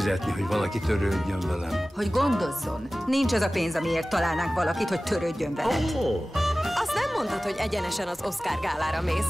fizetni, hogy valaki törődjön velem. Hogy gondozzon. Nincs az a pénz, amiért találnánk valakit, hogy törődjön veled. Ó, Azt nem mondtad, hogy egyenesen az Oscar gálára mész.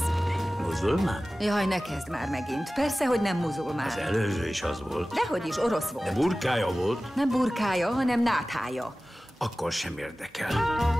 muzulmán? Jaj, ne kezd már megint. Persze, hogy nem muzulmán. Az előző is az volt. Dehogy is, orosz De volt. burkája volt, Nem burkája, hanem náthája. akkor sem érdekel.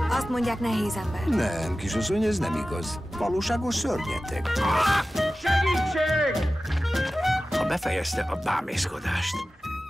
Azt mondják nehéz ember. Nem, kisasszony, ez nem igaz. Valóságos szörnyeteg. Ha befejezte a bámészkodást,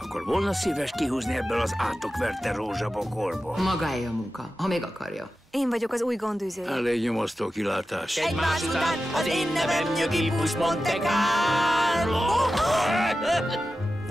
akkor volna szíves kihúzni ebből az átokverte rózsabokorból. Magáé a munka, ha még akarja. Én vagyok az új gondűző. Elég nyomasztó kilátás. Egymás után az én nevem Nyögi Busz Monte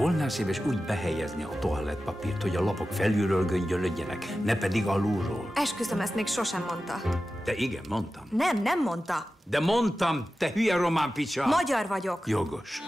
Volnál szíves úgy behelyezni a toalettpapírt, hogy a lapok felülről göngyölödjenek, ne pedig alulról. Esküszöm, ezt még sosem mondta. De igen, mondtam. Nem, nem mondta. De mondtam, te hülye román picsa! Magyar vagyok. Jogos.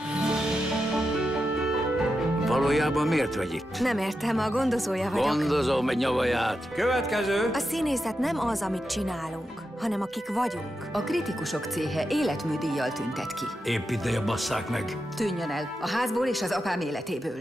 Valójában miért vagy itt? Nem értem, a gondozója vagyok. Gondozom egy nyavaját. Következő! A színészet nem az, amit csinálunk, hanem akik vagyunk. A kritikusok céhe életműdíjjal tüntet ki. Épp ideje basszák meg. Tűnjön el a házból és az apám életéből.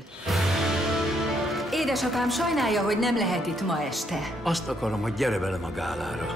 Édesapám sajnálja, hogy nem lehet itt ma este. Azt akarom, hogy gyere velem a gálára.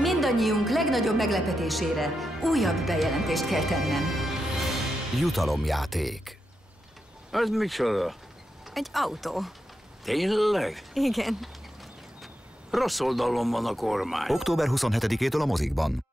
Mindannyiunk legnagyobb meglepetésére újabb bejelentést kell tennem. Jutalomjáték. Az micsoda? Egy autó. Tényleg? Igen. Rossz oldalon van a kormány. Október 27-től a mozikban.